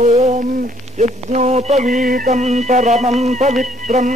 ॐ यज्ञोपवीतम् परमम् पवित्रम्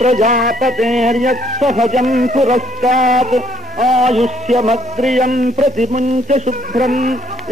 प्रजाततेर्यत्सहजम् पुरस्तात् आयुष्यमग्रियम् प्रतिमुञ्च शुभ्रम्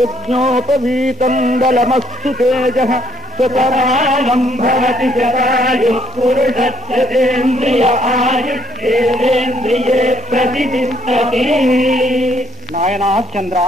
यज्ञोपवीतम् बलमस्तु तेजः తేజ స్వతరాళం భవతి శతాయు పురుషేంద్రియ ఆయుష్యేంద్రియే ప్రతిష్టతి నాయనా చంద్ర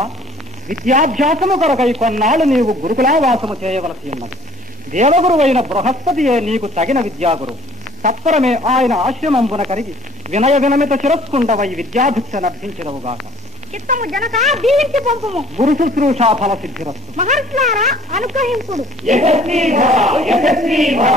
విద్యాభ్యాసము కొరకై కొన్నాళ్ళు నీవు గురుకులావాసము చేయవలసి ఉన్నది. దేవగురువైన బృహస్పతియే నీకు తగిన విద్యాగురు. తత్పరమే ఆయన ఆశ్రమంబున కరిగి వినయ వినమిత చిరస్కుండవై విద్యాభిక్ష నర్థించినవుగాక చిత్తము జనక దీవించి పంపుము. గురు శుశ్రూషా ఫల సిద్ధిరస్తు. మహర్షులారా అనుగ్రహింపుడు యశస్వీ భవ యశస్వీ భవ.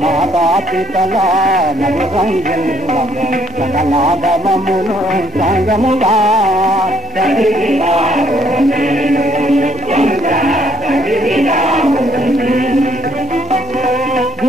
మాతా పితల సకలాదమమును సంగముగా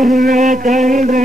గురువే తండ్రి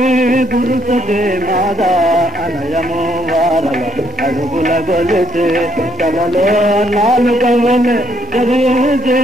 మాదా అనయము వారల అడుగుల గొలితే కలలో నాలుగవల పెరువహించి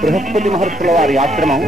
బృహస్పతి మహర్షుల వారి ఆశ్రమం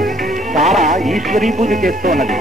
చాలా ఈశ్వరీ పూజ చేస్తూ ఉన్నది.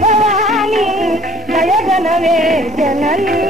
భవాని జనని.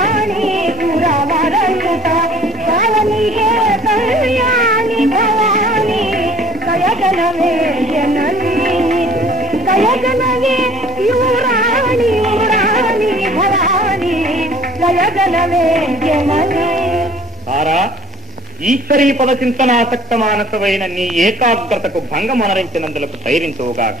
ఈశ్వరీ పద చింతనాసక్త మానసమైన నీ ఏకాగ్రతకు భంగం అనరించినందులకు ధైర్యించుగాక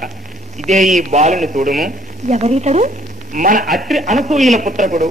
ఇదే ఈ బాలుని చూడుము. ఎవరితడు? మన అత్రి అనసూయుల పుత్రకుడు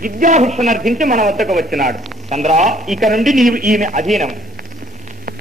విద్యాభూషణర్థించి మన వద్దకు వచ్చినాడు. చంద్ర ఇక నుండి నీవు ఈమె అధీనం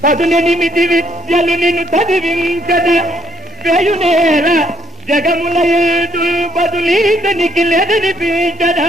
పదునెనిమిది విద్యలు నిన్ను చదివించద వేయునేర. జగముల ఏదు బదులీతనికి లేదనిపించద?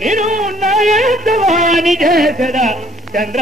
నేను నాయసవాణి చేసద? చంద్ర.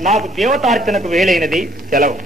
నాకు దేవతార్చనకు వేలైనది సెలవు.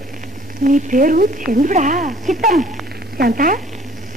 నీ పేరు చంద్రుడా. చిత్తం. శాంత.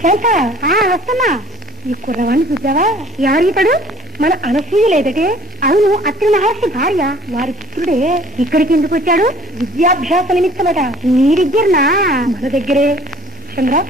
శాంత. వస్తున్నా. ఈ కుర్రవాణ్ణి చూసావా ఎవరితడు మన అనసూయ లేదటే. అవును అత్రి మహర్షి భార్య. వారి పుత్రుడే ఇక్కడికి ఎందుకు వచ్చాడు? విద్యాభ్యాస నిమిత్తమట. నీ దగ్గరనా మన దగ్గరే. చంద్ర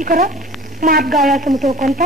ఇక్కడ మార్గాయాసముతో కొంత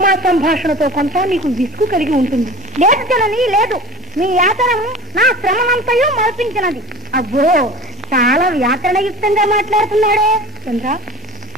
మా సంభాషణతో కొంత నీకు విసుగు కలిగి ఉంటుంది. లేదు జనని లేదు. మీ యాతనము నా శ్రమనంతయు మరపించినది అబ్బో చాలా వ్యాకరణయుక్తంగా మాట్లాడుతున్నాడే. చంద్ర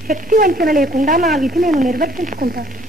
శక్తి వంచన లేకుండా నా విధి నేను నిర్వర్తించుకుంటాను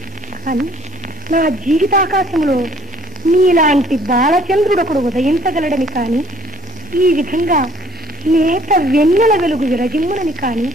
కానీ నా జీవితాకాశంలో నీలాంటి బాలచంద్రుడొకడు ఉదయించగలడని కాని ఈ విధంగా లేత వెన్నెల వెలుగు విరజిమ్మునని కాని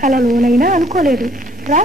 కలలోనైనా అనుకోలేదు. రా.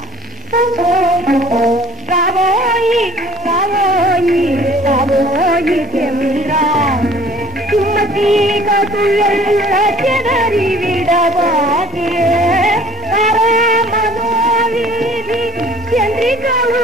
రాబోయి రాబోయి రాబోయి చంద్రా. సుమతి కతుల చెదరి విడబాటే మనోవిధి చంద్రికలు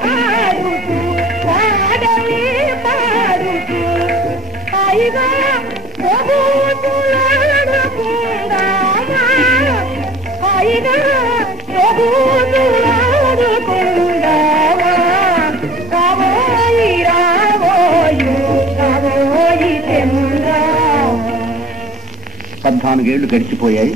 పద్నాలుగేళ్ళు గడిచిపోయాయి.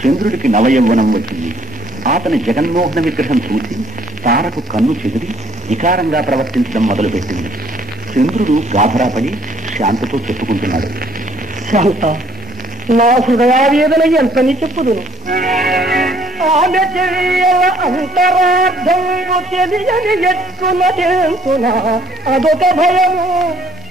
చంద్రుడికి నవయౌవనం వచ్చింది. అతని జగన్మోహన విగ్రహం చూసి తారకు కన్ను చెదిరి వికారంగా ప్రవర్తించడం మొదలుపెట్టింది. చంద్రుడు గాభరాపడి శాంతతో చెప్పుకుంటున్నాడు. శాంత నా హృదయావేదన ఎంతని చెప్పుదును? ఆమె చెయ్యల అంతరార్థము తెలియని ఎట్టున తెలుసునా అదొక భయము.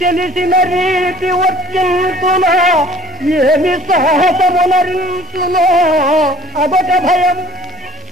తెలిసిన రీతి వర్తించునా ఏమి సాహసమునరించునో అదొక భయం.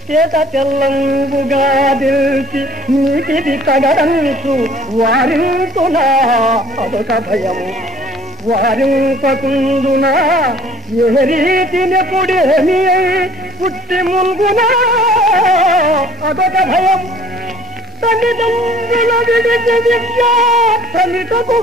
చేత తెల్లంగుగా తెలిసి నీటిది కగడంచు వారింతునా అదొక భయము వారింపకుందునా ఏ రీతిని పుడేమి పుట్టి ముందునా అదొక భయం. తల్లిదండ్రుల విడిచి విద్య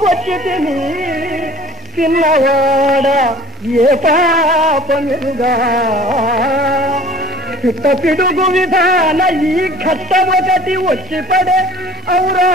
వచ్చి తిని చిన్నవాడ ఏ పాపమిరుగా చిట్ట పిడుగు విధాన ఈ ఘట్టమొకటి వచ్చి పడే. అవురా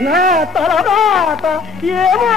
నా తలరాత ఏమో.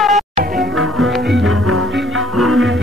ఏనవేలు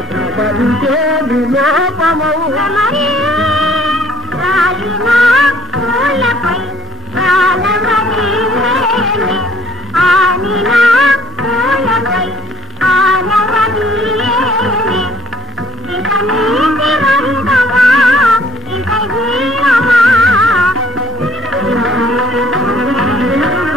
గలుగ ప్రపంచే విలోపమౌ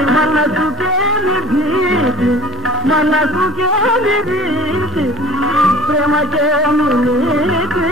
మనసుకేమి భీతి మనసుకేమి భీతి ప్రేమకేమి నీతి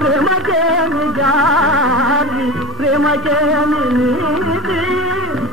ప్రేమకేమి జాతి ప్రేమకేమి నీతి?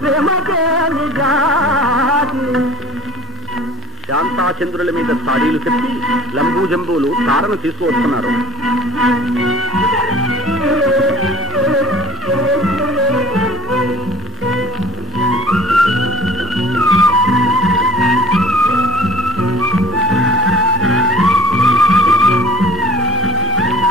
ప్రేమకేమి జాతి శాంతాచంద్రుల మీద సాడీలు చెప్పి లంబూ జంబులు తీసుకువస్తున్నారు.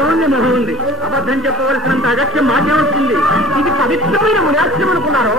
మొత్తం మొహం ఉంది. అబద్ధం చెప్పవలసినంత అగత్యం మాకే వస్తుంది ఇది పవిత్రమైన మునాశ్రం అనుకున్నారు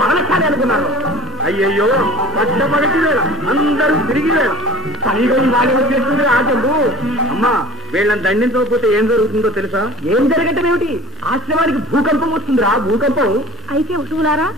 పవనశాలి అనుకున్నారు. అయ్యయ్యో పట్ట పగటి వేళ అందరూ తిరిగి వేళ. పైగా ఇవాళ వచ్చేస్తుంది ఆ జంబు అమ్మా వీళ్ళని దండించకపోతే ఏం జరుగుతుందో తెలుసా? ఏం జరగటం ఏమిటి? ఆశ్రమానికి భూకంపం వస్తుందిరా భూకంపం. అయితే వసువులారా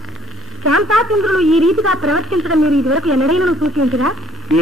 శాంతాచంద్రులు ఈ రీతిగా ప్రవర్తించడం మీరు ఇదివరకు ఎన్నడైనా చూసి ఉంటురా?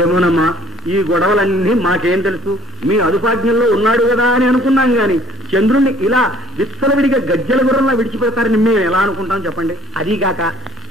ఏమోనమ్మా ఈ గొడవలన్నీ మాకేం తెలుసు? మీ అదుపాజ్ఞంలో ఉన్నాడు కదా అని అనుకున్నాం గాని చంద్రుణ్ణి ఇలా విచ్చలవిడిగా గజ్జల గుర్రంలో విడిచిపెడతారని మేము ఎలా అనుకుంటాం చెప్పండి? అదీగాక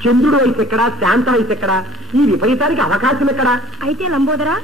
చంద్రుడు వయసు ఎక్కడా శాంత వయసు ఎక్కడా? ఈ విపరీతానికి అవకాశం ఎక్కడా? అయితే లంబోదరా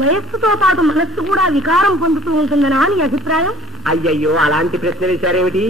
వయస్సుతో పాటు మనస్సు కూడా వికారం పొందుతూ ఉంటుందనా నీ అభిప్రాయం? అయ్యయ్యో అలాంటి ప్రశ్న వేశారేమిటి?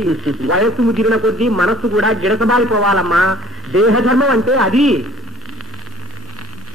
వయస్సు ముదిరిన కొద్దీ మనస్సు కూడా గిడసబారిపోవాలమ్మా దేహధర్మం అంటే అది.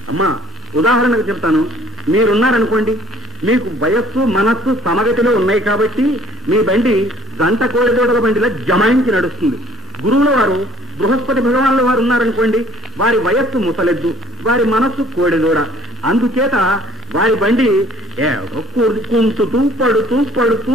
అమ్మా ఉదాహరణకు చెప్తాను. మీరున్నారనుకోండి. మీకు వయస్సు మనస్సు సమగతిలో ఉన్నాయి కాబట్టి మీ బండి గంట కోడిదోడల బండిలో జమాయించి నడుస్తుంది. గురువుల వారు బృహస్పతి భగవాన్ల వారు ఉన్నారనుకోండి వారి వయస్సు ముసలెద్దు వారి మనస్సు కోడిదోడ. అందుచేత వారి బండి కూరుకుంటుతూ పడుతూ పడుతూ!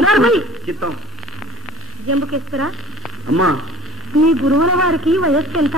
చిత్తం. జంబుకేశ్వరా అమ్మా. మీ గురువుల వారికి వయస్సు ఎంత?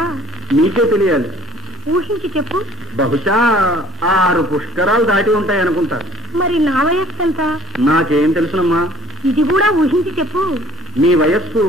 మీకే తెలియాలి. ఊహించి చెప్పు. బహుశా ఆరు పుష్కరాలు దాటి ఉంటాయి అనుకుంటా మరి నా వయస్సు ఎంత? నాకేం తెలుసునమ్మా. ఇది కూడా ఊహించి చెప్పు. మీ వయస్సు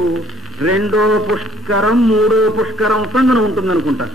రెండో పుష్కరం మూడో పుష్కరం సంగన ఉంటుందనుకుంటా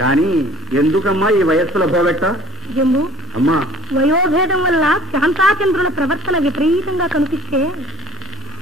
కానీ ఎందుకమ్మా ఈ వయస్సుల భోగట్ట? జంబు అమ్మా. వయోభేదం వల్ల శాంతాచంద్రుల ప్రవర్తన విపరీతంగా కనిపిస్తే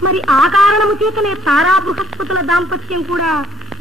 మరి ఆ కారణము చేతనే తారా బృహస్పతుల దాంపత్యం కూడా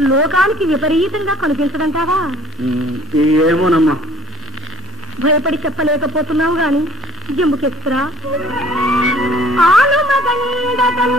లోకానికి విపరీతంగా కనిపించడంటావా ఏమోనమ్మా. భయపడి చెప్పలేకపోతున్నావు గాని జంబుకెత్తురా ఆలుమగండదన్న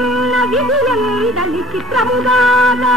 విధులందలి చిత్రముగాగా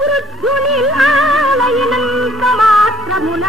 వృద్ధుని ఆలయనంత మాత్రమున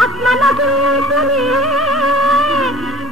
ఆత్మనగునే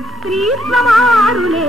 స్త్రీ సమారులే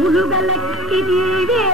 ములుగలక్కి దీవే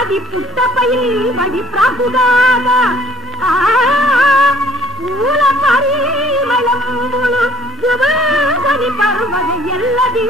అది పుట్టపై బడి ప్రభుగాగా పూల పరిమళంబులు శుభగని పర్వద ఎల్లది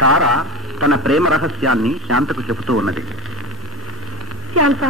తార తన ప్రేమ రహస్యాన్ని శాంతకు చెబుతూ ఉన్నది శాంత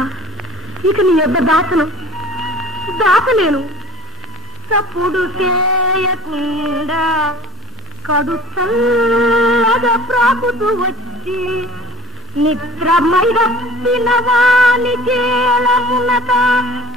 ఇక నీ యొద్ద దాచను దాచలేను తప్పుడు చేయకుండా కడు చల్లగా ప్రాకుతూ వచ్చి నిద్రమైరప్పిన వాని చేలమునత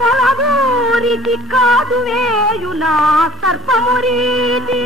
తలదూరికి కాదు వేయునా సర్పమురీతి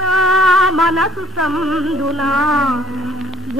నా మనసు సందునా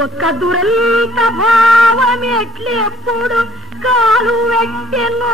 ఒక్క దురంత భావమెట్లెప్పుడు కాలు వెట్టెనో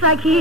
సఖీ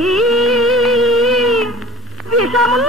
విషము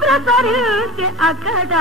ప్రసరించి అక్కడ.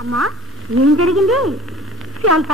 అమ్మా ఏం జరిగింది? శాంత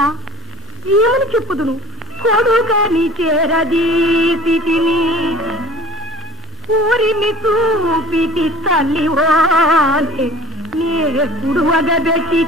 ఏమని చెప్పుదును? కొడుకని చేరదీసితిని తిని చూపితి తల్లి వాలే నేడు అగబెట్టి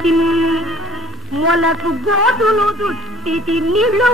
మొలకు గోతులు దుట్టి నీళ్ళు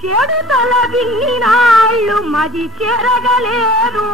చెడు తల నాళ్ళు మది చెరగలేదు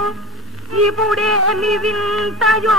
ఇప్పుడేమి వింతయో.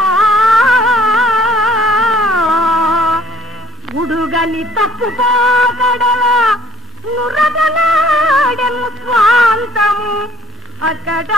ఉడుగని తప్పు పోకడల నురగనాడెను స్వాంతము. అక్కడ.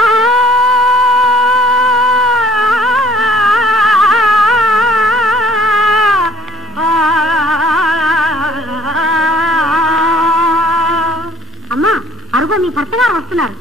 అమ్మా అరుగో మీ భర్త గారు వస్తున్నారు.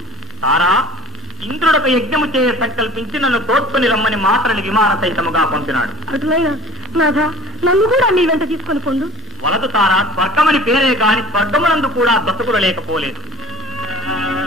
తారా ఇంద్రుడకు యజ్ఞము చేయ సంకల్పించి నన్ను తోడ్కొని రమ్మని మాత్రని విమాన సహితముగా పంపినాడు నాథ నన్ను కూడా మీ వెంట తీసుకొని పొందు. వలదు తారా స్వర్గమని పేరే కాని స్వర్గమునందు కూడా దశకులు లేకపోలేదు.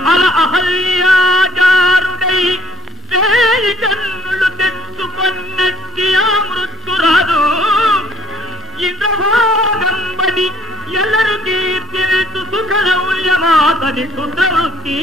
అల అహల్యాచారుడై వేయి కన్నులు తెచ్చుకొన్నట్టి ఆ మృత్యురాదు ఇంద్రభోగంబని ఎల్లరు కీర్తిల్చు సుఖలౌల్యమాతని సుతరుతి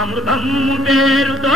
అమృతము పేరుతో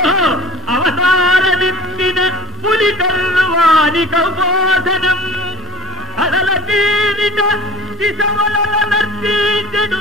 అవతారమెత్తిన పులి కల్లు వాని కౌబోధనము అలల నర్తీ చెడు నర్తీచెడు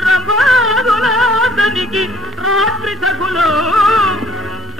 అతనికి రాత్రి సకులు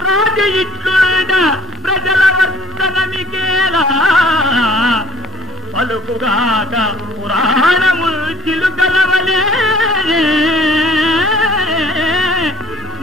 రాజ ఇట్లుడ ప్రజల వర్తనమికేలా? పలుకుగాక పురాణము చిలుకలవలే.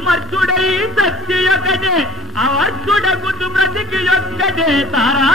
మర్చుడై సత్య యొక్కడే అవర్చుడగుతు బ్రతికి యొక్కడే తారా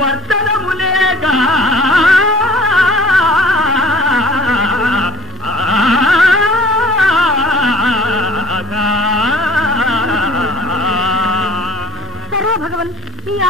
వర్తనములేగా?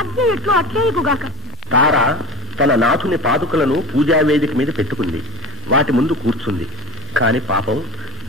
ఆజ్ఞ ఎట్లు అట్లేయకుగాక తార తన నాథుని పాదుకలను పూజా వేదిక మీద పెట్టుకుంది. వాటి ముందు కూర్చుంది. కాని పాపం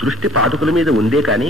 దృష్టి పాదుకల మీద ఉందే కాని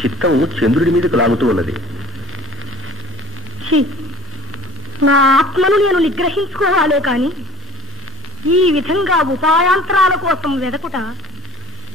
చిత్తం చంద్రుడి మీదకు లాగుతూ ఉన్నది. నా ఆత్మను నేను నిగ్రహించుకోవాలే కాని ఈ విధంగా ఉపాయాంతరాల కోసం వెదకుట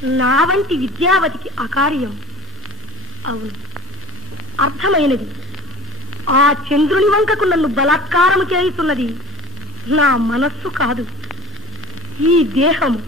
నా వంటి విద్యావతికి అకార్యం. అవును. అర్థమైనది. ఆ చంద్రుని వంకకు నన్ను బలాత్కారము చేయిస్తున్నది నా మనస్సు కాదు. ఈ దేహము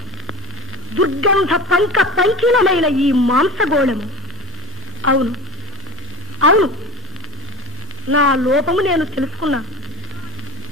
దుర్గంధ పంక పంకిలమైన ఈ మాంసగోళము. అవును అవును. నా లోపము నేను తెలుసుకున్నా.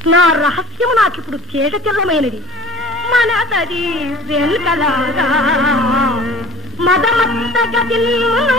నా రహస్యము నాకిప్పుడు కేశచల్లమైనది మనతది వెనుకలాగా మదమత్త గతిల్మును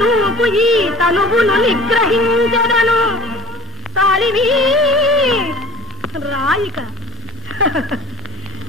దూపు ఈ తనువును నిగ్రహించదను. తాలివి రాయిక.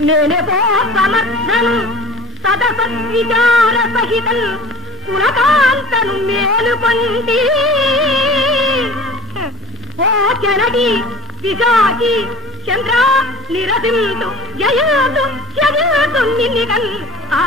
నేనేపో సమర్థను సదసద్విచార సహితం కులకాంతను మేలుకొంటి. ఓ కెనడి పిశాచి చంద్ర నిరసింతు జయతు జయతు నిన్నికన్. ఆ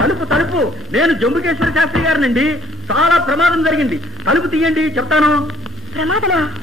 తలుపు తలుపు. నేను జంబుకేశ్వర శాస్త్రి గారినండి. చాలా ప్రమాదం జరిగింది. తలుపు తీయండి చెప్తాను. ప్రమాదమా?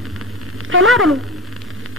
ప్రమాదము.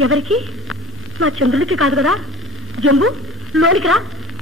ఎవరికి? నా చంద్రుడికి కాదు కదా. జంబు లోనికి రా.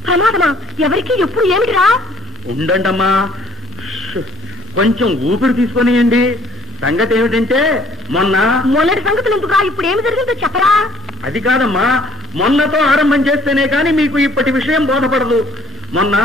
ప్రమాదమా? ఎవరికి? ఎప్పుడు ఏమిటిరా ఉండండి అమ్మా ష్. కొంచెం ఊపిరి తీసుకొనియండి. సంగతి ఏమిటంటే మొన్న మొన్నటి సంగతులు ఎందుకురా ఇప్పుడు ఏమి జరిగిందో చెప్పరా? అది కాదమ్మా. మొన్నతో ఆరంభం చేస్తేనే కానీ మీకు ఇప్పటి విషయం బోధపడదు. మొన్న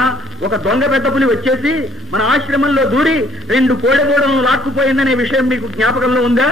ఒక దొంగ పెద్ద పులి వచ్చేసి మన ఆశ్రమంలో దూరి రెండు కోడెగూడలను లాక్కుపోయిందనే విషయం మీకు జ్ఞాపకంలో ఉందా?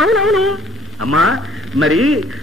అవునవును. అమ్మా మరి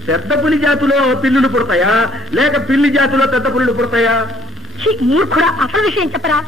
పెద్ద పులి జాతిలో పిల్లులు పుడతాయా? లేక పిల్లి జాతిలో పెద్ద పులులు పుడతాయా? మూర్ఖుడా అసలు విషయం చెప్పరా?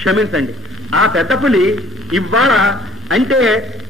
క్షమించండి. ఆ పెద్ద పులి ఇవాళ అంటే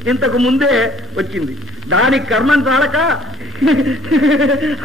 ఇంతకు ముందే వచ్చింది. దాని కర్మం చాలక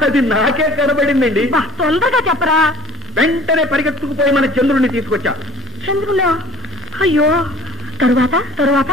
అది నాకే కనబడిందండి. తొందరగా చెప్పరా. వెంటనే పరిగెత్తుకుపోయి మన చంద్రుడిని తీసుకొచ్చా. చంద్రున్నా అయ్యో తరువాత తరువాత?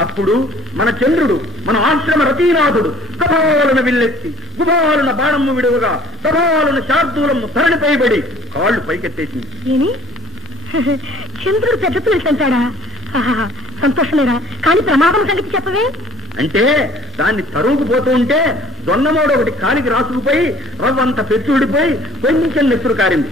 అప్పుడు మన చంద్రుడు మన ఆశ్రమ రతీనాథుడు కపాలను విల్లెత్తి గుబాలున బాణమ్ము విడువగా కపాలున శార్దూలము ధరణిపై పడి కాళ్ళు పైకెత్తేసింది. చంద్రుడు పెద్ద పిల్లలు సంతోషమేరా? కానీ ప్రమాదం సంగతి చెప్పవే? అంటే దాన్ని తరువుకు పోతూ ఉంటే దొన్నమోడు ఒకటి కాలికి రాసుకుపోయి రవ్వంత పెచ్చు ఊడిపోయి కొంచెం నెత్తురు కారింది.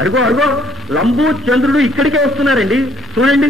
అడుగో అడుగో లంబు చంద్రుడు ఇక్కడికే వస్తున్నారండి. చూడండి.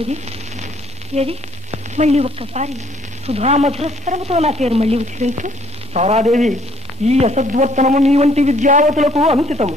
ఏది? ఏది? మళ్ళీ ఒక్కసారి సుధామధుర స్వరముతో నా పేరు మళ్ళీ ఉచ్చరించు తారాదేవి ఈ అసద్వర్తనము నీ వంటి విద్యావతులకు అనుచితము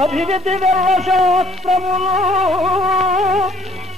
అభివృద్ధి శాస్త్రములు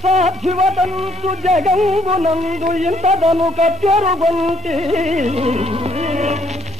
సాధ్యువతంతు జగంబునందు ఇంతదను కట్టెరుగొంటి.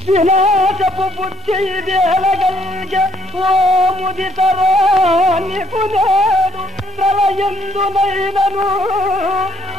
వినాశపు బుద్ధి దేలగల్గ ఓ ముదితరా నేడు ప్రళయందునైనను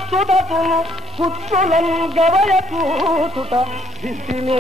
సుడతును పుత్రులను గవయ కూతుట దిద్దినే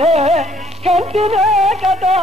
కంటినే కదా.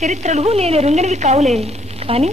చరిత్రలు నేను రుంగనివి కావులే. కానీ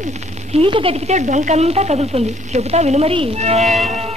చీకు గతికితే డొంకంతా కదులుతుంది. చెబుతా విను మరి.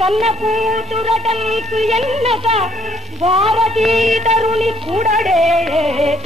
కన్న కూతురటంకు ఎన్నక భారతీతరుని కూడడే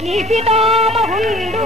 నీ పితామహుండు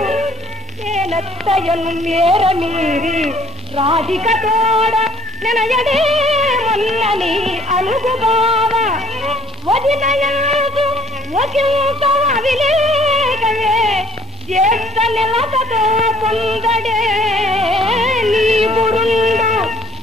నేనత్తయను మేర మీరి రాధిక తోడ నెనయడే మొన్నని అనుగుబావ వదినయందు ఒకంత అవిలేకవే జ్యేష్ఠ నెలతతో పొందడే నీ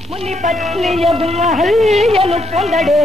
ముని పత్ని యగు మహల్యను పొందడే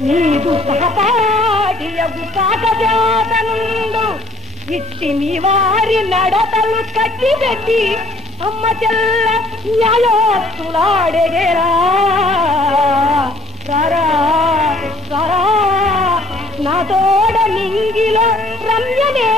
నీదు సహపాఠి యగు కాకజాతనుండు ఇచ్చి నీ వారి నడతలు కట్టి పెట్టి అమ్మ చెల్ల న్యాయోత్తులాడేరా సరా సరా నా తోడ నింగిలో రమ్యనే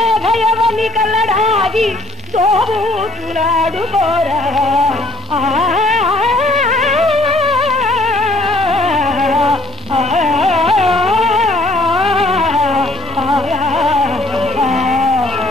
భయవని కల్లడాగి దోబూతులాడు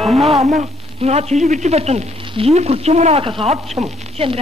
అమ్మా అమ్మా నా చెయ్యి విడిచిపెట్టండి ఈ కృత్యము నాకు సాధ్యము చంద్ర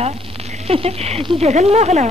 జగన్మోహన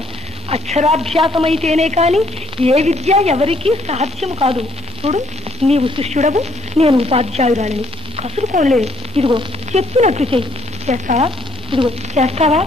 అక్షరాభ్యాసమైతేనే కాని ఏ విద్య ఎవరికీ సాధ్యము కాదు చూడు నీవు శిష్యుడవు నేను ఉపాధ్యాయురాలిని కసురుకోలే ఇదిగో చెప్పినట్టు చెయ్యి. చేస్తావా? ఇదిగో చేస్తావా?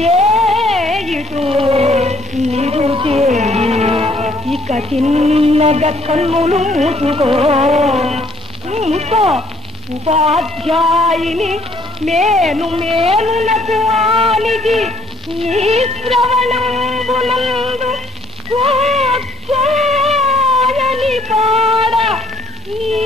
చేయుటూ నీరు ఇక చిన్నగా కన్నులు మూసుకో. మూసుకో. ఉపాధ్యాయుని మేను మేను ఆనిది. నీ శ్రవణంబునందు పాడ. నీ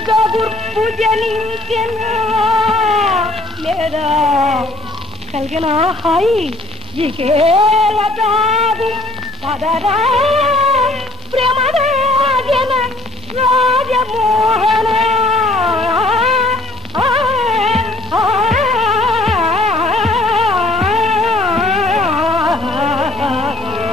మెయిగ గుర్పు జనించెనా లేదా? కలిగిన? హాయి. ఇకేల దాగు పదరా? ప్రేమరాజన రాజమోహన?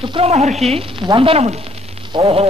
శుక్ర మహర్షి వందనములు. ఓహో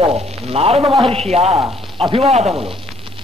నారద మహర్షియా? అభివాదములు.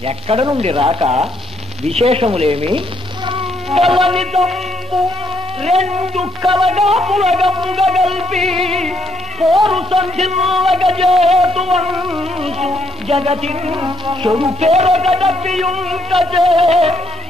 ఎక్కడ నుండి రాక విశేషములేమి? రెండు కలగా పులగముగ గల్పి పోరు సంధిల్లగ చేతువంసు జగతి చెడు పేరగ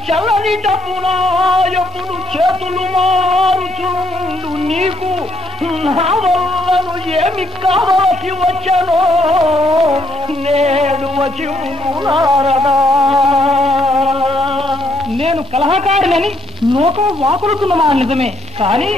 దప్పియుంటచే చల్లని టపునాయపుడు చేతులు మారుచుండు నీకు? నా వల్లను ఏమి కావలసి వచ్చనో? నేను వచ్చి నారదా నేను కలహకారినని లోకం వాకులుతున్నమా నిజమే కానీ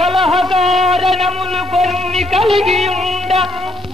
కలహకారణములు కొన్ని కలిగి ఉండ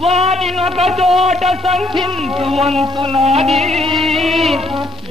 వారినొక చోట సంధించు వంతునాది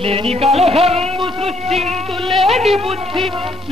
లేని కలహంబు సృష్టించు లేని బుద్ధి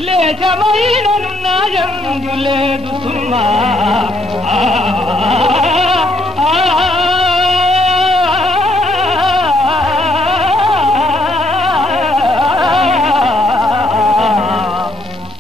లేచమైన నాయందు లేదు సుమ్మా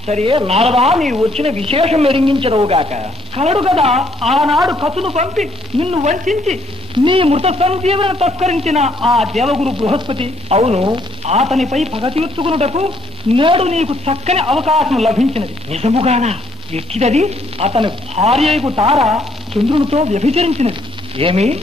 సరే నారదా నీవు వచ్చిన విశేషం ఎరింగించదవుగాక కలడు కదా ఆనాడు కసును పంపి నిన్ను వంచించి నీ మృత సంజీవన తస్కరించిన ఆ దేవగురు బృహస్పతి. అవును. అతనిపై పగ తీర్చుకున్నటకు నేడు నీకు చక్కని అవకాశం లభించినది. నిజముగానా? ఎక్కిదది అతని భార్యకు తార చంద్రునితో వ్యభిచరించినది. ఏమి?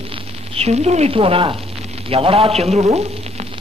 చంద్రునితోనా? ఎవడా చంద్రుడు?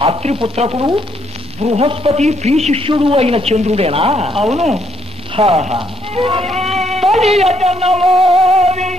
అత్రిపుత్రకుడు? బృహస్పతి ప్రీశిష్యుడు అయిన చంద్రుడేనా? అవును. హాహా. తడియటనమోవి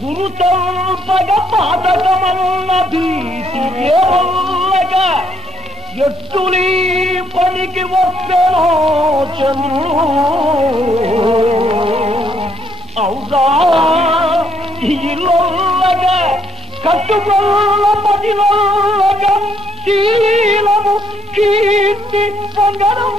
గురుతల్పగ పాతకమన్న భీతి ఏమల్లగ ఎట్టులీ పనికి వస్తెనో చంద్రుడు అవుగా ఇల్లొల్లగ కట్టుకొల్ల పదిలొల్లగ కీర్తి పొంగడం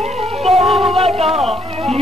పొల్లగా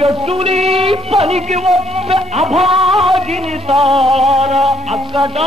ఎట్టులీ పనికి ఒక్క అభాగిని తార అక్కట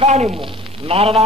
కానిమ్ము. నారడా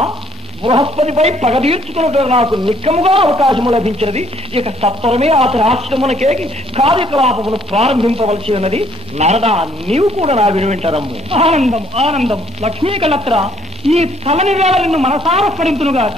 బృహస్పతిపై పగ తీర్చుకున్నట్టు నాకు నిక్కముగా అవకాశము లభించినది. ఇక సత్వరమే అతని ఆశ్రమునకే కార్యకలాపమును ప్రారంభింపవలసి ఉన్నది. నారదా నీవు కూడా నా వినువింటారమ్ము ఆనందం ఆనందం లక్ష్మీ కళత్ర ఈ తలని వేళ నిన్ను మనసార స్మరింతునుగాక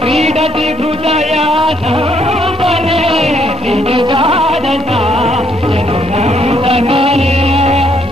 క్రీడతి హృదయా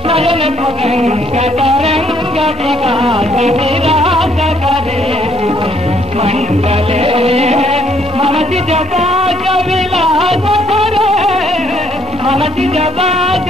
నయన పురంగ తరంగ వికాస విరాజ కరే మండలే మనసి జపాజ విలాస భరే మనసి జపాజ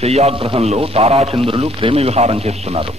శయ్యాగ్రహంలో తారాచంద్రులు ప్రేమ విహారం చేస్తున్నారు.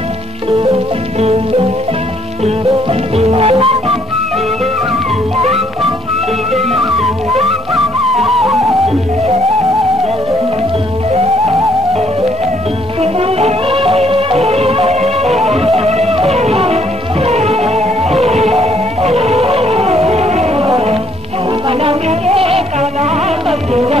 కూడా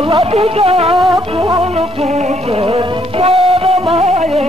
ಲಲಿತ ಪೂರ್ಣ ಪೂಜೆ ಮೋದ ಮಾಯೆ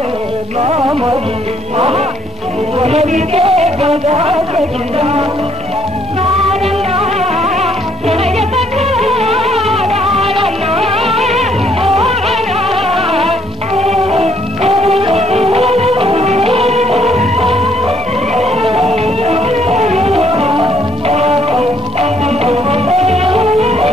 ನಾಮ ಲಲಿತೆ ಗದಾ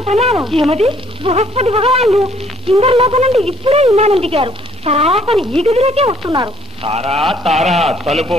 ప్రమాదం ఏమది? బృహస్పతి భగవాన్లు ఇందరిలోకి నుండి ఇప్పుడే విమానం దిగారు సరాసరి ఈ గదిలోకే వస్తున్నారు. తారా తారా తలుపు.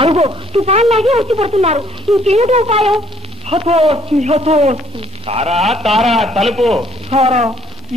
అరుగో తుఫాన్ లాగే వచ్చి పడుతున్నారు. ఇంకేమిటి ఉపాయం? హతోస్మి హతోస్మి తారా తారా తలుపు. సారా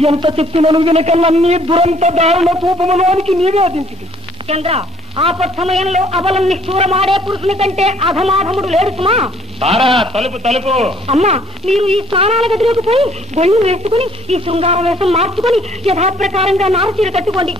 ఎంత చెప్పినను వినక నన్నీ దురంత దారుణ కూపములోనికి నీవే దించిది చంద్ర ఆపత్ సమయంలో అబలం నిష్ఠూరమాడే పురుషుని కంటే అధమాధముడు లేడు సుమా. తారా తలుపు తలుపు. అమ్మా మీరు ఈ స్నానాల గదిలోకి పోయి గొళ్ళు వేసుకుని ఈ శృంగార వేషం మార్చుకుని యథాప్రకారంగా నారచీర కట్టుకోండి.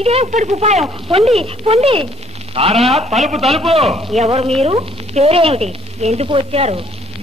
ఇదే ఇప్పటికి ఉపాయం. పొండి పొండి. తారా తలుపు తలుపు. ఎవరు మీరు? పేరేమిటి? ఎందుకు వచ్చారు?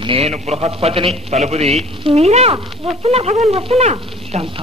నేను బృహస్పతిని తలుపుది. మీరా? వస్తున్నా భగవాన్ వస్తున్నా. శాంత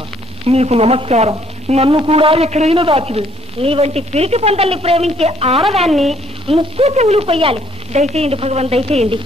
నీకు నమస్కారం. నన్ను కూడా ఎక్కడైనా దాచివే. నీ వంటి పిరికి పంటల్ని ప్రేమించే ఆడదాన్ని ముక్కు చెవులు కొయ్యాలి. దయచేయండి భగవాన్ దయచేయండి.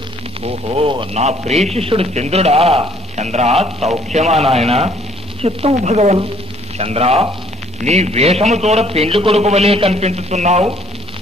ఓహో నా ప్రియ శిష్యుడు చంద్రుడా. చంద్ర సౌఖ్యమా నాయన? చిత్తం భగవన్. చంద్ర నీ వేషము చూడ పెండ్లి కొడుకు వలె కనిపించుతున్నావు.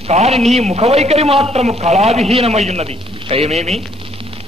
కాని నీ ముఖవైఖరి మాత్రము కళావిహీనమయ్యున్నది విషయమేమి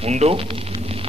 ఉండు.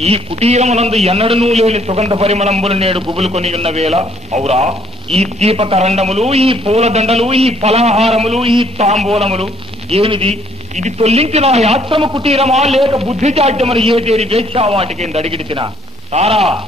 ఈ కుటీరమునందు ఎన్నడనూ లేని సుగంధ పరిమళంబులు నేడు గుబులుకొని ఉన్న వేళ ఔరా ఈ దీపకరండములు ఈ పూలదండలు ఈ ఫలాహారములు ఈ తాంబూలములు ఏమిది? ఇది తొల్లించిన యాత్రమ కుటీరమా? లేక బుద్ధి ఏ తేరి వేశ్యా వాటికి అడిగిడిచినా? తారా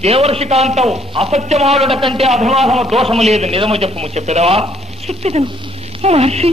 దేవర్షి కాంతం అసత్యమాడుట కంటే అధమాధమ దోషము లేదు నిజము చెప్పుము చెప్పేదవా? చెప్పేదను. మహర్షి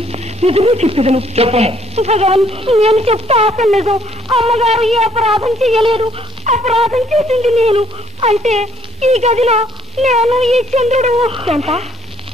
నిజమే చెప్పేదను. చెప్పుము. భగవాన్ నేను చెప్తా అసలు నిజం. అమ్మగారు ఈ అపరాధం చెయ్యలేదు అపరాధం చేసింది నేను. అంటే ఈ గదిలో నేను ఈ చంద్రుడు. ఎంత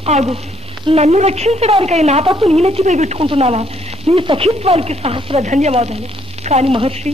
ఆగు. నన్ను రక్షించడానికై నా తప్పు నీ నెత్తిపై పెట్టుకుంటున్నావా? నీ సఖిత్వానికి సహస్ర ధన్యవాదాలు. కాని మహర్షి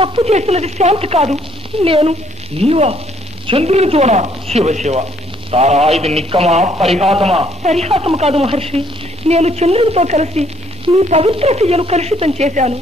తప్పు చేస్తున్నది శాంతి కాదు నేను. నీవా? చంద్రుని చూడ శివ శివ. తారా ఇది నిక్కమా పరిహాసమా? పరిహాసం కాదు మహర్షి. నేను చంద్రునితో కలిసి నీ పవిత్ర క్రియను కలుషితం చేశాను.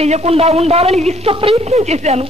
చెయ్యకుండా ఉండాలని విశ్వ ప్రయత్నం చేశాను.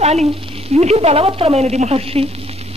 కానీ విధి బలవత్తరమైనది మహర్షి.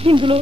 ఇందులో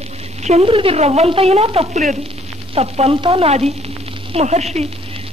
చంద్రుడి రవ్వంతైనా తప్పు లేదు. తప్పంతా నాది. మహర్షి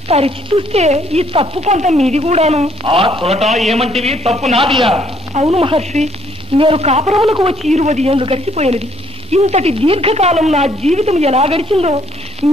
తరిచి చూస్తే ఈ తప్పు కొంత మీది కూడాను. ఆ తొలట ఏమంటివి? తప్పు నాదియా? అవును మహర్షి నేను కాపురములకు వచ్చి ఇరువది ఏళ్ళు గడిచిపోయినది. ఇంతటి దీర్ఘకాలం నా జీవితం ఎలా గడిచిందో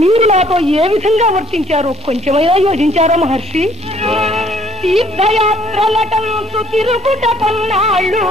మీరు నాతో ఏ విధంగా వర్తించారో కొంచెమైనా యోచించారా మహర్షి? తీర్థయాత్రలటంసు తిరుగుట కొన్నాళ్ళు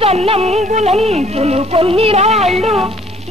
జన్నంబులంచులు కొన్ని రాళ్ళు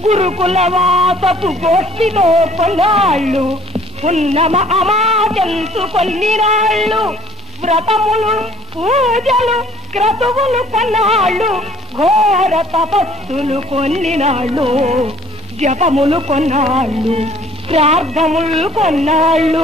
గురుకుల వాసపు గోష్ఠిలో కొన్నాళ్ళు పున్నమ అమాజంతు కొన్ని రాళ్ళు వ్రతములు పూజలు క్రతువులు కన్నాళ్ళు ఘోర తపస్సులు కొన్నినాళ్ళు జపములు కొన్నాళ్ళు ప్రార్థములు కొన్నాళ్ళు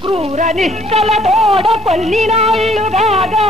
క్రూర నిష్టల తోడ కొన్నినాళ్ళు కాగా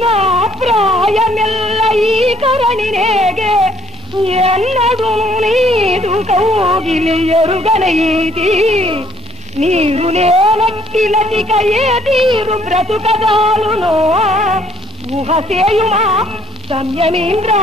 నా ప్రాయమెల్ల ఈ కరణి నేగే ఎన్నడు నీదు కౌగిలి ఎరుగనీది నీరు నేనట్టిలటిక ఏ తీరు బ్రతుకదాలునో ఊహ చేయుమా సంయమీంద్రా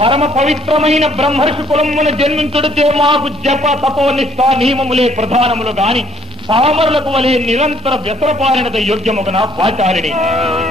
పరమ పవిత్రమైన బ్రహ్మర్షి కులమున జన్మించుడితే మాకు జప తపోనిష్ట నియమములే ప్రధానములు గాని సామరులకు వలె నిరంతర వ్యసరపాలనత యోగ్యముగన వాచారిణి.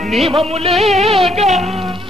నియమములేక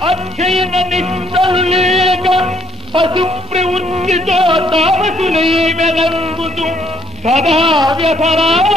అధ్యయన నిష్టలు లేక పశు ప్రవృత్తితో తామసులై వెలంగుతూ సదా వ్యసరాం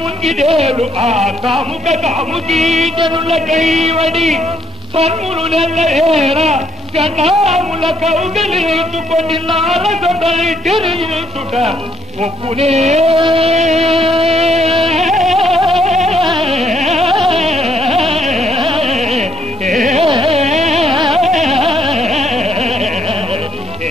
ముంగిదేలు ఆ కాముక కాముకీ జనుల కైవడి. కన్నులు నెల్లయేరా కన్నాముల కౌగలేసుకొని నాలసొడై తిరుగుతుట ఒప్పునే.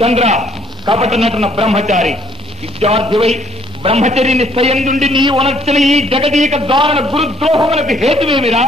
చంద్ర కపట నటన బ్రహ్మచారి. విద్యార్థివై బ్రహ్మచర్య నిశ్చయందుండి నీ ఉనర్చిన ఈ జగదీక దారుణ గురుద్రోహమునకు హేతువేమిరా?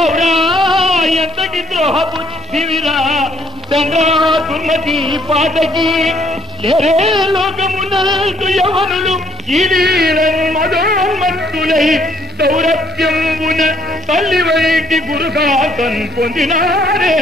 అవునా ఎంతటి ద్రోహపు బుద్ధివిరా చంద్ర దుర్మతి పాటకి లేరే లోకమునందు యవనులు మదోన్మత్తులై దౌరత్యంబున తల్లి వైకి గురుగాతం పొందినారే.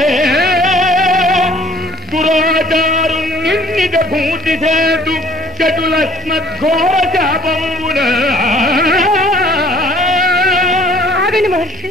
దురాచారు నిన్నిద భూతి చేటు చటులస్మద్ఘోర శాపంబున ఆగండి మహర్షి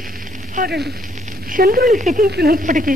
ఆగండి. చంద్రుని శపించినప్పటికీ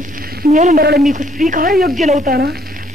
నేను మరల మీకు స్వీకారయోగ్యులవుతానా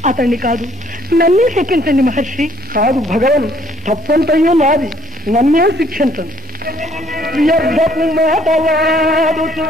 అతన్ని కాదు నన్నే శపించండి మహర్షి. కాదు భగవన్ తప్పంతయ్యో నాది. నన్నే శిక్షించండి. వ్యర్థపు మాటలాడుతూ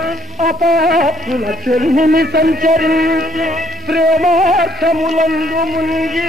అపాత్రుల చెల్లిని సంచరించి ప్రేమార్థములందు మునిగి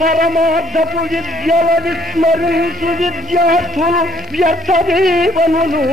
పరమార్థపు విద్యల విస్మరించు విద్యార్థులు వ్యర్థ జీవనులు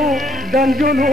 దంజులు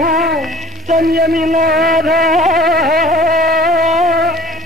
సంయమినారా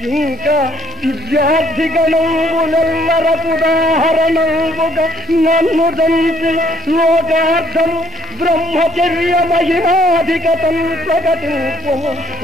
ఇంకా విద్యార్థి గణంబులెల్లరకు ఉదాహరణంబుగా నన్ను దంచి లోకార్థము బ్రహ్మచర్య మహిమాధికతం ప్రకటింపు.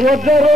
వద్దరో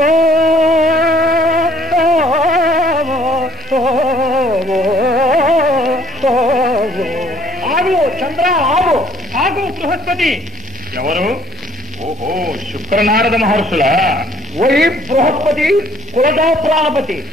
ఆగు చంద్ర ఆగు. ఆగు బృహస్పతి. ఎవరు? ఓహో శుక్రనారద మహర్షులా? ఓయి బృహస్పతి కులదా ప్రాణపతి.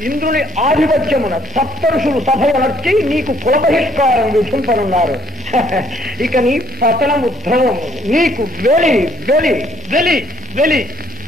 ఇంద్రుని ఆధిపత్యమున సప్తరుషులు సభలు నడిచి నీకు కుల బహిష్కారం విధింపనున్నారు ఇక నీ పతనము ధ్రువము నీకు వెలి వెలి. వెలి వెలి.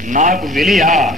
నాకు వెలియా.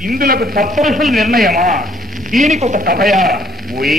ఇందులకు సప్తరుషుల నిర్ణయమా? దీనికి ఒక సభయా పోయి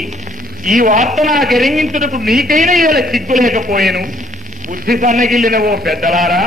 ఈ వార్త నాకు ఎరింగించుటకు నీకైనా ఇలా సిగ్గు లేకపోయాను? బుద్ధి సన్నగిల్లిన ఓ పెద్దలారా?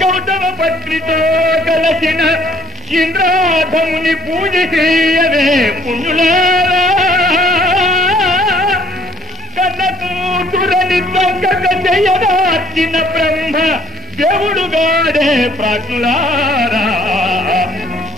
గౌతమ పత్రితో కలసిన ఇంద్రాధముని పూజ చేయవే పుణ్యులారా. కన్న కూతురని దొంగక చేయదాచిన బ్రహ్మ దేవుడుగాడే ప్రాజ్ఞులారా.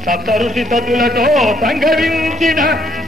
సప్తఋషి తదులతో సంగవించిన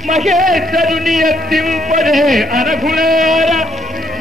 మహేశ్వరుని ఎత్తింపదే అనఘులారా.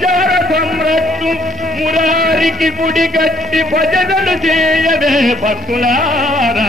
జార సమ్రత్తు మురారికి గుడి కట్టి భజనలు చేయవే భక్తులారా.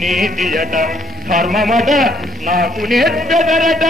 నీతియట ధర్మమట నాకు నేర్చదరట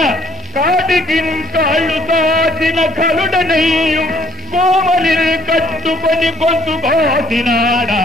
కాటికి కాళ్ళు సాసిన కలుడనయ్యు కోమలి కట్టుకొని గొంతు కోసినాడా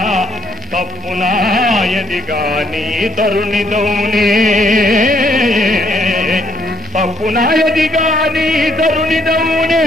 తప్పునాయదిగా నీ తరుణిదౌనే తప్పునాయదిగా నీ తరుణిదౌనే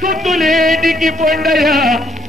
సొత్తులేటికి పొండయ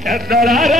పెద్దలారా.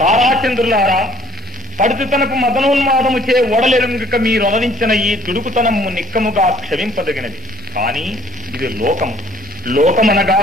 తారాచంద్రులారా పడుతుతనపు మదనోన్మాదము చే ఒడలెరుంగక మీరు అనరించిన ఈ తుడుకుతనము నిక్కముగా క్షమింపదగినది. కానీ ఇది లోకము. లోకమనగా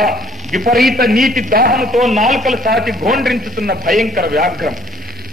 విపరీత నీటి దాహంతో నాలుకలు సాటి గోండ్రించుతున్న భయంకర వ్యాఘ్రం.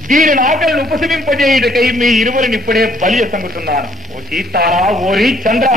దీని నాకలను ఉపశమింపజేయుటకై మీ ఇరువురిని ఇప్పుడే బలియ సంగుతున్నాను ఓ సీతారా ఓరి చంద్ర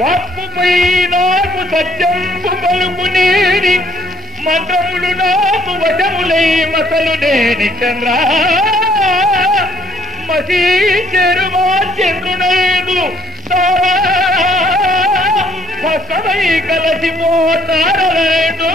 వాక్కుపై నాకు సత్యంపు పలుకునేది మంత్రములు నాకు వశములై మసలు నేని చంద్ర. మసీ చెరువా చంద్రునైదు భక్తమై కలసి మోతారలేదు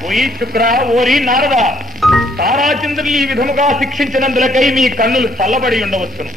పోయి శుక్ర ఓరి నారదా తారాచంద్రులు ఈ విధముగా శిక్షించినందులకై మీ కన్నులు చల్లబడి ఉండవచ్చును.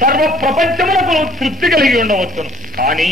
సర్వ ప్రపంచములకు తృప్తి కలిగి ఉండవచ్చును. కానీ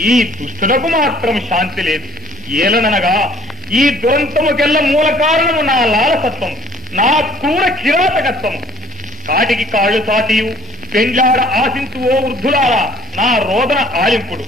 ఈ దుష్టులకు మాత్రం శాంతి లేదు. ఏలననగా ఈ దురంతముకెల్ల మూల కారణము నా లాలసత్వం నా క్రూర కిరాతకత్వము. కాటికి కాళ్ళు సాటియు పెండ్లాడ ఆశించు ఓ వృద్ధులారా నా రోదన ఆలింపుడు.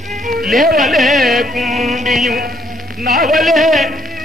లేవలేకుండియు నవలే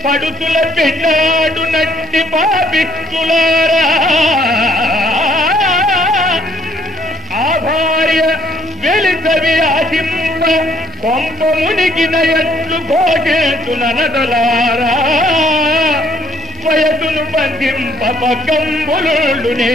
పడుతుల పెళ్ళాడు నట్టి పాపిస్తులారా. ఆ భార్య వెలిసవి ఆశింప కొంప మునిగిన ఎట్లు ఘోషేతుననదలారా వయసును బంధింప పకంబులునే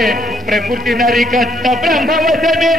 ప్రకృతి నరికట్ట బ్రహ్మవశమే.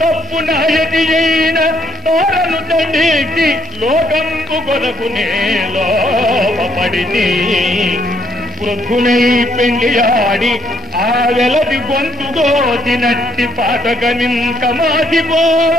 తప్పు నాయటి అయిన తోరను దండించి లోకంపు కొనకునే లోపడిని వృద్ధునై పెండియాడి ఆ వెలది గొంతు దోచినట్టి పాతకనింక మాసిపోవ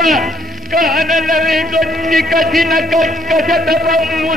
కానలవి దొచ్చి కఠిన కక్కశత పమ్ము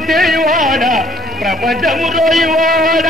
ప్రపంచము రోయువాడ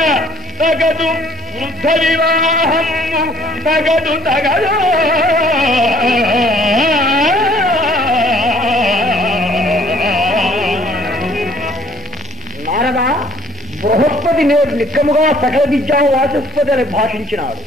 తగదు వృద్ధ వివాహము తగదు తగదు. నారద బృహస్పతి నేడు నిక్కముగా సకల విద్యా వాచస్పతి అని భాషించినాడు.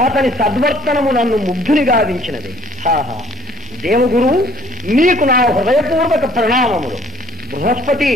అతని సద్వర్తనము నన్ను ముగ్ధుని గావించినది హాహా దేవగురు నీకు నా హృదయపూర్వక ప్రణామములు. బృహస్పతి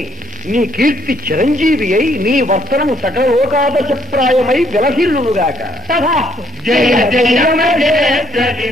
నీ కీర్తి చిరంజీవి అయి నీ వర్తనము సకల లోకాదశప్రాయమై విలసిల్లునుగాక తథాస్తు జయ జయ మహేశ్వరి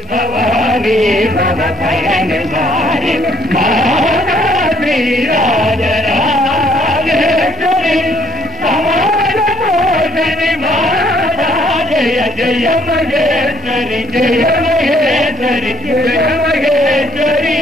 జయ మహేశ్వరి జయ మహేశ్వరి.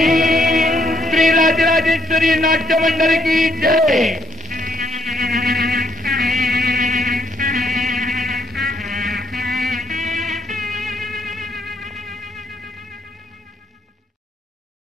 జయ మహేశ్వరి శ్రీ రాజరాజేశ్వరి నాట్య మండలికి జయ